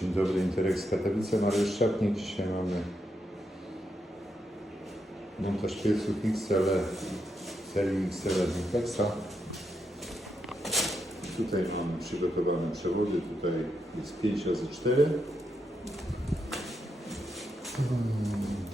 Dzień dobry, Interex Katowice, Mariusz Czapnik. Dzisiaj mamy montaż pieców XL serii XL Simplexa. Tutaj mamy przygotowane przewody, tutaj jest 5 razy 4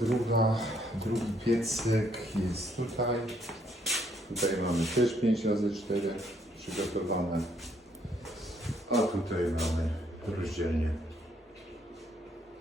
Druga, drugi piecyk jest tutaj. Tutaj mamy też 5 razy 4 przygotowane. A tutaj mamy rozdzielnie.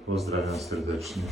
Pozdrawiam serdecznie.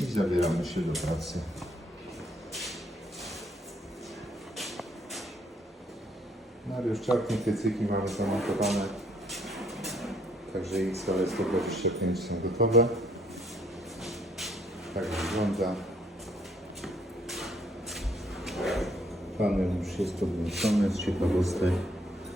I zabieramy się do pracy. Mariusz Czarnik, piecyki mamy zamontowane. Także XL 125 są gotowe. Tak wygląda. Panel już jest podłączony z ciekawostek.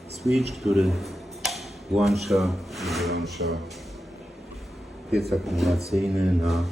Switch, który włącza i wyłącza piec akumulacyjny na,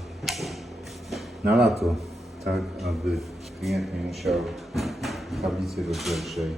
na lato, tak aby klient nie musiał tablicy rozdzielczej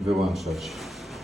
wyłączać.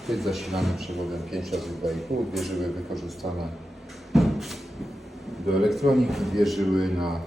Piec zasilany przewodem 5 razy 2,5, dwie żyły wykorzystane do elektroniki, dwie żyły na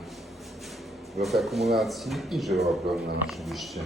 blok akumulacji i żyła obronna oczywiście.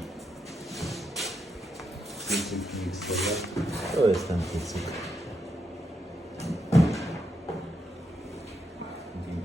Piecyk XTR. To jest ten piecyk.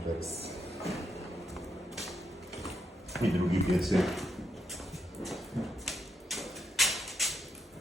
Dimplex. I drugi piecyk.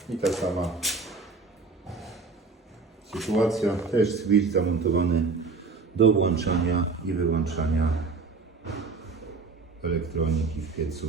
I ta sama sytuacja. Też switch zamontowany do włączania i wyłączania elektroniki w piecu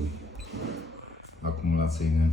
akumulacyjnym.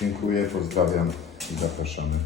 Dziękuję, pozdrawiam i zapraszamy.